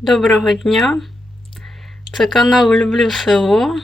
Доброго дня. Це канал Люблю село.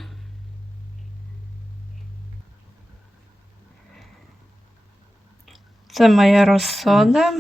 Це моя розсада.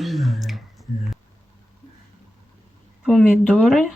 Помідори.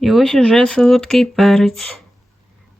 І ось уже солодкий перець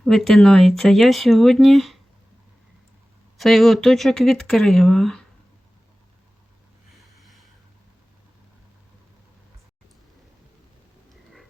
витинається. Я сьогодні цей лоточок відкрила.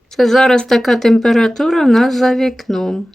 Це зараз така температура в нас за вікном.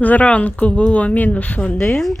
Зранку було мінус один,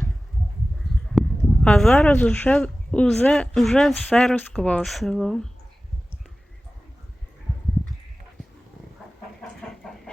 а зараз вже, уже, вже все розквасило.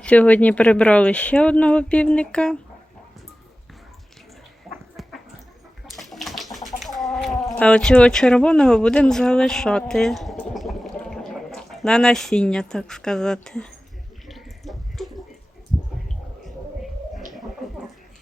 Сьогодні прибрали ще одного півника. А оцього червоного будемо залишати на насіння, так сказати.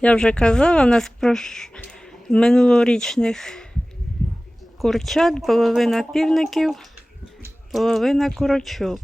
Я вже казала, у нас прош... минулорічних курчат половина півників, половина курочок.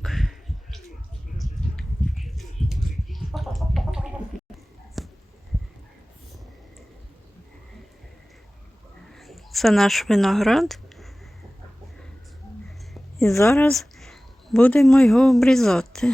Це наш виноград. І зараз будемо його обрізати.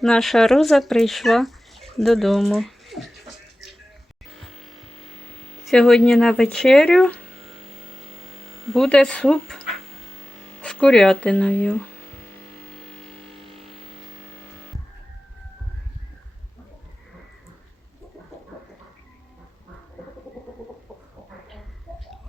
Наша роза прийшла додому. Сьогодні на вечерю буде суп з курятиною.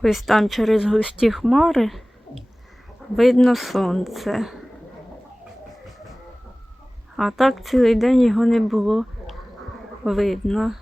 Ось там через густі хмари видно сонце. А так цілий день його не було видно.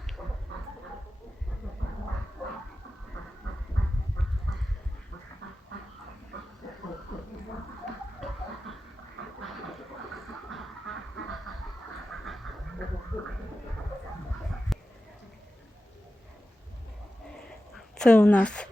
Це у нас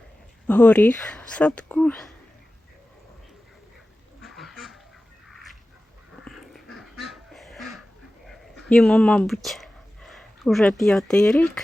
горіх в садку. Йому, мабуть, уже п'ятий рік.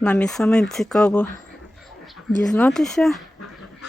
Нам і самим цікаво дізнатися,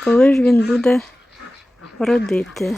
коли ж він буде родити.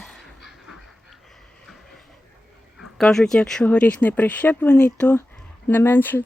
Кажуть, якщо горіх не прищеплений, то не менше,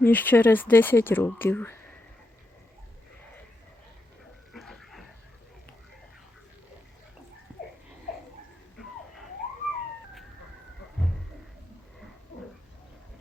ніж через 10 років.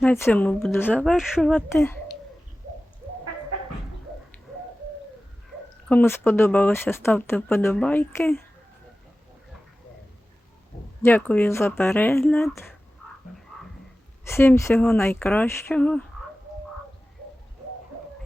На цьому буду завершувати. Кому сподобалося, ставте вподобайки. Дякую за перегляд. Всім всього найкращого.